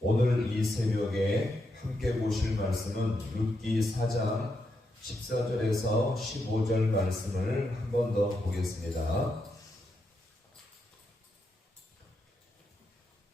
오늘 이 새벽에 함께 보실 말씀은 룻기 4장 14절에서 15절 말씀을 한 번 더 보겠습니다.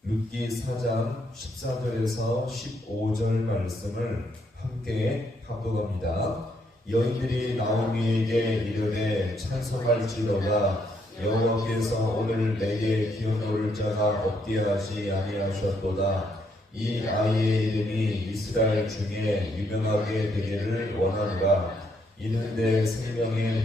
룻기 4장 14절에서 15절 말씀을 함께 합독합니다. 여인들이 나오미에게 이르되 찬송할지로다 여호와께서 오늘 내게 기어놓을 자가 없게 하지 아니하셨도다. 이 아이의 이름이 이스라엘 중에 유명하게 되기를 원하노라. 이는 내 생명의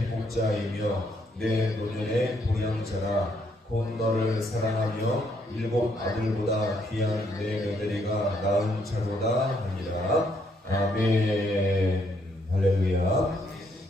회복자이며 내 노년의 동양자라. 곧 너를 사랑하며 일곱 아들보다 귀한 내 며느리가 낳은 자보다 하니라. 아멘. 할렐루야.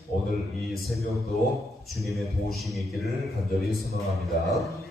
오늘 이 새벽도 주님의 도우심이 있기를 간절히 소망합니다.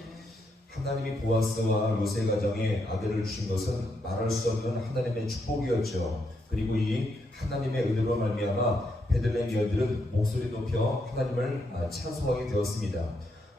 하나님이 보아스와 루세 가정에 아들을 주신 것은 말할 수 없는 하나님의 축복이었죠. 그리고 이 하나님의 은혜로 말미암아 베들레헴 여인들은 목소리 높여 하나님을 아, 찬송하게 되었습니다.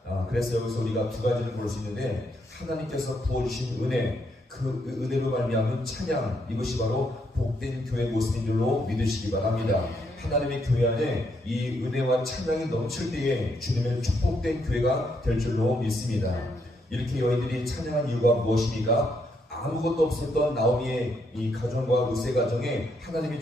아, 그래서 여기서 우리가 두 가지를 볼 수 있는데 하나님께서 부어주신 은혜, 그 은혜로 말미암은 찬양 이것이 바로 복된 교회 모습인 줄로 믿으시기 바랍니다. 하나님의 교회 안에 이 은혜와 찬양이 넘칠 때에 주님의 축복된 교회가 될 줄로 믿습니다. 이렇게 여인들이 찬양한 이유가 무엇입니까? 아무것도 없었던 나오미의 이 가정과 루세 가정에 하나님이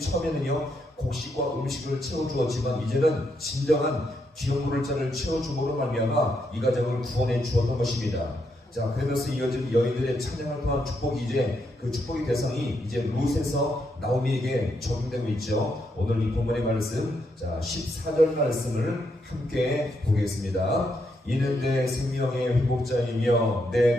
처음에는요 곡식과 음식을 채워주었지만 이제는 진정한 기업물을 자를 채워줌으로 말미암아 이 가정을 구원해 주었던 것입니다. 자 그러면서 이어진 여인들의 찬양을 통한 축복이 이제 그 축복의 대상이 이제 룻에서 나오미에게 적용되고 있죠. 오늘 이 본문의 말씀 자 14절 말씀을 함께 보겠습니다. 이는 내 생명의 회복자이며 내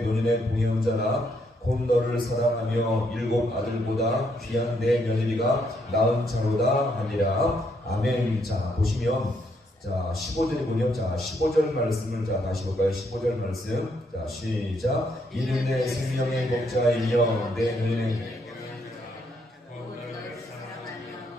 노년의 동행자라. 곧 너를 사랑하며 일곱 아들보다 귀한 내 며느리가 낳은 자로다 하니라. 아멘. 자 보시면 자 15절에 보면 자 15절 말씀을 자 다시 볼까요? 15절 말씀. 자 시작. 이는 내 생명의 회복자이며 내 노년의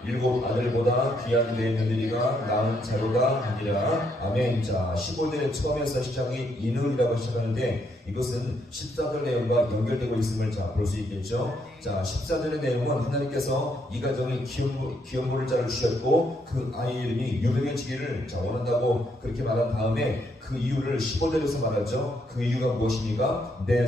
일곱 아들보다 귀한 내 며느리가 낳은 자로다 하니라. 아멘. 자 15절의 처음에서 시작이 인을이라고 시작하는데 이것은 14절 내용과 연결되고 있음을 자볼 수 있겠죠? 자 14절의 내용은 하나님께서 이 가정에 기업물, 기업물을 자를 주셨고 그 아이 이름이 유명해지기를 자 원한다고 그렇게 말한 다음에 그 이유를 15절에서 말하죠. 그 이유가 무엇입니까? 내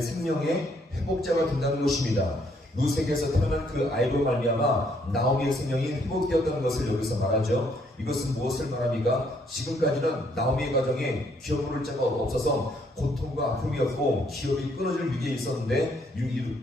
생명의 회복자가 된다는 것입니다 루색에서 태어난 그 아이로 말미암아 나오미의 생명이 회복되었다는 것을 여기서 말하죠. 이것은 무엇을 말합니까? 지금까지는 나오미의 가정에 기업 물을 자가 없어서 고통과 아픔이었고 기업이 끊어질 위기에 있었는데 이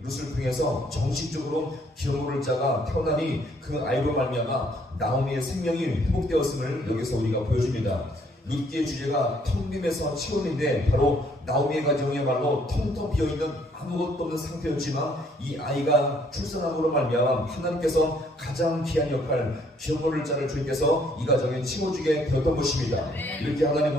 룻을 통해서 정식적으로 기업 물을 자가 태어나니 그 아이로 말미암아 나오미의 생명이 회복되었음을 여기서 우리가 보여줍니다. 룻기의 주제가 텅 빔에서 채움인데 바로 나오미의 가정이야말로 텅텅 비어있는 아무것도 없는 상태였지만 이 아이가 출산함으로 말미암아 하나님께서 가장 귀한 역할 기업물을 자를 주님께서 이 가정에 채워주게 되었던 것입니다. 이렇게 하나님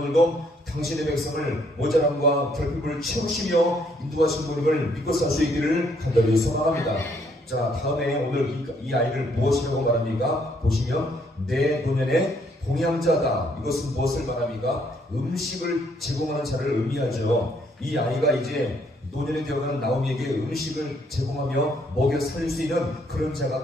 오늘도 당신의 백성을 모자람과 결핍을 채우시며 인도하신 분임을 믿고 살 수 있기를 간절히 소망합니다. 자 다음에 오늘 이, 이 아이를 무엇이라고 말합니까? 보시면 내 노년의 동양자다. 이것은 무엇을 말합니까? 음식을 제공하는 자를 의미하죠. 이 아이가 이제 노년이 되어가는 나오미에게 음식을 제공하며 먹여 살릴 수 있는 그런 자가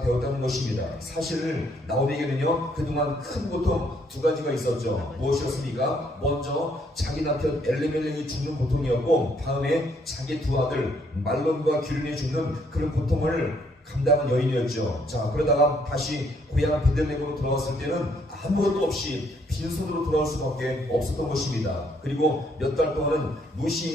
되었다는 것입니다. 사실 나오미에게는요 그동안 큰 고통 두 가지가 있었죠. 무엇이었습니까? 먼저 자기 남편 엘레멜렉이 죽는 고통이었고 다음에 자기 두 아들 말론과 기륜이 죽는 그런 고통을 감당한 여인이었죠. 자, 그러다가 다시 고향 베들레헴으로 돌아왔을 때는 아무것도 없이 빈손으로 돌아올 수밖에 없었던 것입니다. 그리고 몇 달 동안은 무시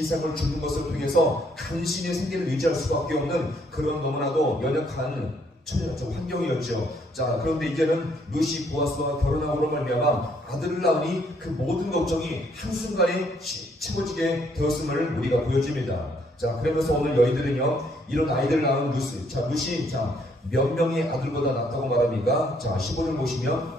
이상을 주는 것을 통해서 간신히 생계를 유지할 수밖에 없는 그런 너무나도 연약한 처녀적 환경이었죠. 자, 그런데 이제는 루시 보아스와 결혼함으로 말미암아 아들을 낳으니 그 모든 걱정이 한순간에 치- 채워지게 되었음을 우리가 보여줍니다. 자, 그러면서 오늘 여인들은요, 이런 아이들을 낳은 루시, 자, 루시, 자, 몇 명의 아들보다 낫다고 말합니까? 자, 15절 보시면,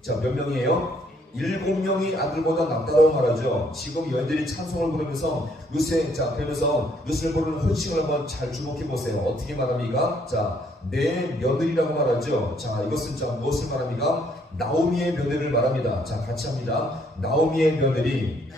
자, 몇 명이에요? 일곱 명이 아들보다 낫다고 말하죠. 지금 여인들이 찬송을 부르면서 루세, 자, 그러면서 루스를 부르는 호칭을 한번 잘 주목해 보세요. 어떻게 말합니까? 자, 내 며느리라고 말하죠. 자, 이것은 자, 무엇을 말합니까? 나오미의 며느리를 말합니다. 자, 같이 합니다. 나오미의 며느리.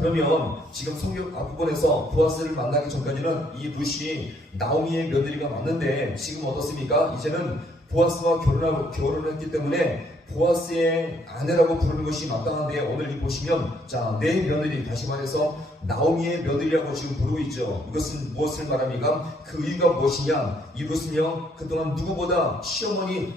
자, 그러면 지금 성경 앞부분에서 보아스를 만나기 전까지는 이 룻이 나오미의 며느리가 맞는데 지금 어떻습니까? 이제는 보아스와 결혼하고 결혼을 했기 때문에 보아스의 아내라고 부르는 것이 마땅한데 오늘 이 보시면 자내 며느리 다시 말해서 나오미의 며느리라고 지금 부르고 있죠. 이것은 무엇을 말합니까? 그 의미가 무엇이냐? 이 룻은요 그동안 누구보다 시어머니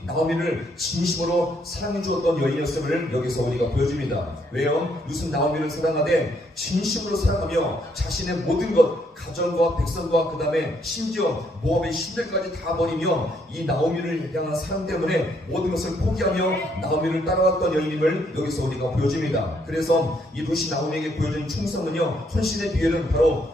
나오미를 진심으로 사랑해 주었던 여인이었음을 여기서 우리가 보여줍니다. 왜요? 룻은 나오미를 사랑하되 진심으로 사랑하며 자신의 모든 것 가정과 백성과 그 다음에 심지어 모압의 신들까지 다 버리며 이 나오미를 향한 사랑 때문에 모든 것을 포기하며 나오미를 따라왔던 여인임을 여기서 우리가 보여줍니다. 그래서 이 룻이 나오미에게 보여준 충성은요 헌신의 비결은 바로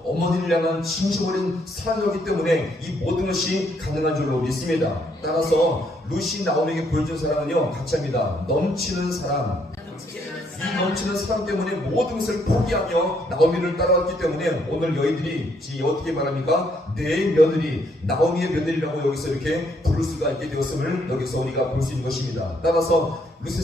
어머니를 향한 진심 어린 사랑이었기 때문에 이 모든 것이 가능한 줄로 믿습니다. 따라서 룻이 나오미에게 보여준 사랑은요 합니다. 넘치는 사랑, 이 넘치는 사랑 때문에 모든 것을 포기하며 나오미를 따라왔기 때문에 오늘 너희들이 지 어떻게 말합니까? 내 며느리, 나오미의 며느리라고 여기서 이렇게 부를 수가 있게 되었음을 여기서 우리가 볼 수 있는 것입니다. 따라서 루스의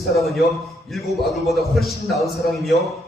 사랑은요 일곱 아들보다 훨씬 나은 사랑이며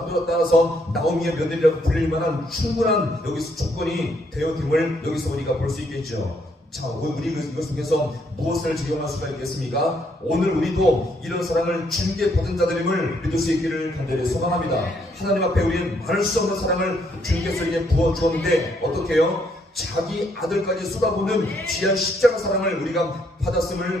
따라서 나오미의 며느리라고 불릴 만한 충분한 여기서 조건이 되어됨을 여기서 우리가 볼 수 있겠죠. 자, 우리 그- 이것 속에서 무엇을 적용할 수가 있겠습니까? 오늘 우리도 이런 사랑을 주님께 받은 자들임을 믿을 수 있기를 간절히 소망합니다. 하나님 앞에 우리는 말할 수 없는 사랑을 주님께서 이게 부어 주었는데 어떻게 해요? 자기 아들까지 쏟아부는 귀한 십자가 사랑을 우리가 받았음을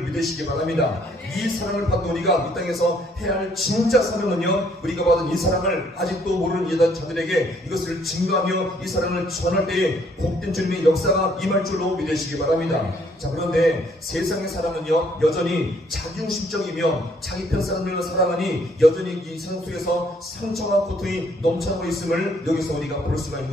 믿으시기 바랍니다. 이 사랑을 받는 우리가 이 땅에서 해야 할 진짜 사랑은요, 우리가 받은 이 사랑을 아직도 모르는 자들에게 이것을 증거하며 이 사랑을 전할 때에 복된 주님의 역사가 임할 줄로 믿으시기 바랍니다. 자, 그런데 세상의 사랑은요, 여전히 자기중심적이며 자기 편 사람들을 사랑하니 여전히 이 세상 속에서 상처와 고통이 넘쳐나고 있음을 여기서 우리가 볼 수가 있는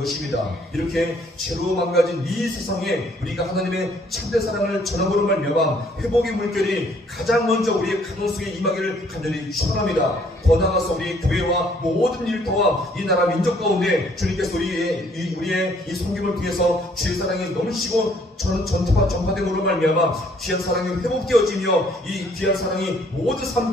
것입니다. 이렇게 죄로 망가진 이 세상에 우리가 하나님의 참된 사랑을 전함으로 말미암아 회복의 물결이 가장 먼저 우리의 가문 속에 임하기를 간절히 축원합니다. 더 나아가서 우리 교회와 모든 일터와 이 나라 민족 가운데 주님께서 우리의 이, 우리의 이 섬김을 통해서 주의 사랑이 넘치고 전, 전파, 전파됨으로 말미암아 귀한 사랑이 회복되어지며 이 귀한 사랑이 모든 삶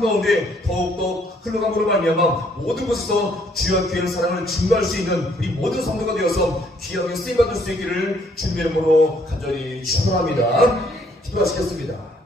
가운데 더욱더 흘러감으로 말미암아 모든 곳에서 주의 귀한 사랑을 증거할 수 있는 우리 모든 성도가 되어서 귀하게 쓰임받을 수 있기를 주님의 이름으로 간절히 축원합니다. 기도하시겠습니다.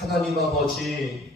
하나님 아버지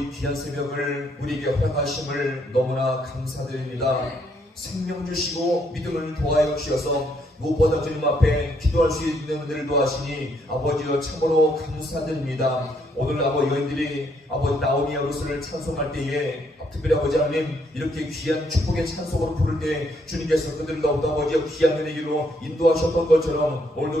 귀한 새벽을 우리에게 허락하심을 너무나 감사드립니다. 생명 주시고 믿음을 도하여 주셔서 무엇보다 주님 앞에 기도할 수 있는 은혜를 도하시니 아버지여 참으로 감사드립니다. 오늘 아버지 여인들이 아버지 나오미와 루스를 찬송할 때에 특별히 아버지 하나님 이렇게 귀한 축복의 찬송으로 부를 때 주님께서 그들 가운데 아버지여 귀한 은혜기로 인도하셨던 것처럼 오늘도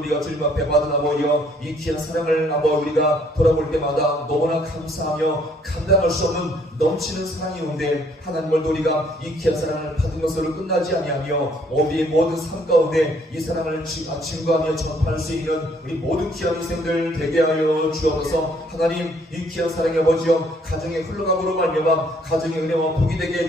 우리가 주님 앞에 받은 아버지여 이 귀한 사랑을 아버지 우리가 돌아볼 때마다 너무나 감사하며 감당할 수 없는 넘치는 사랑이 온데 하나님 오늘도 우리가 이 귀한 사랑을 받은 것으로 끝나지 아니하며 우리의 모든 삶 가운데 이 사랑을 지- 아, 증거하며 전파할 수 있는 우리 모든 귀한 인생들 되게 하여 주옵소서. 하나님 이 귀한 사랑의 아버지여 가정에 흘러가므로 말미암아 가정 의 은혜와 복이 되게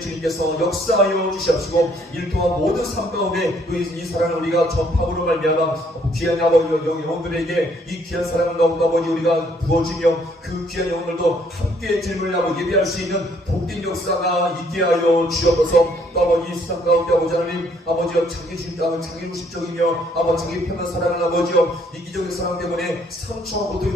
주님께서 역사하여 주시옵시고 일터와 모든 삶 가운데 또 이, 이 사랑을 우리가 전파함으로 말미암아 귀한 아버지 영- 영혼들에게 이 귀한 사랑을 너무 아버지 우리가 부어주며 그 귀한 영혼들도 함께 질문을 하고 예배할 수 있는 복된 역사가 있게 하여 주옵소서. 또 아버지 이 세상 가운데 아버지 하나님 아버지여 자기 주 자기 무식적이며 아버지 자기 편한 사랑을 아버지여 이기적인 사랑 때문에 상처와 고통이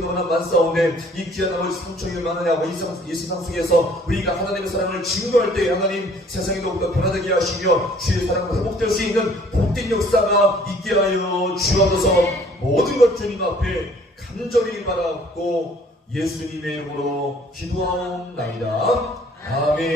너무나 많사오는데 이 귀한 아버지 상처가 많으냐 이, 상, 이 세상 속에서 우리가 하나님의 사랑을 증거할 때 하나님 세상이 더욱더 변화되게 하시며 주의 사랑과 회복될 수 있는 복된 역사가 있게 하여 주옵소서. 모든 것 주님 앞에 간절히 바라고 예수님의 이름으로 기도하옵나이다. 아멘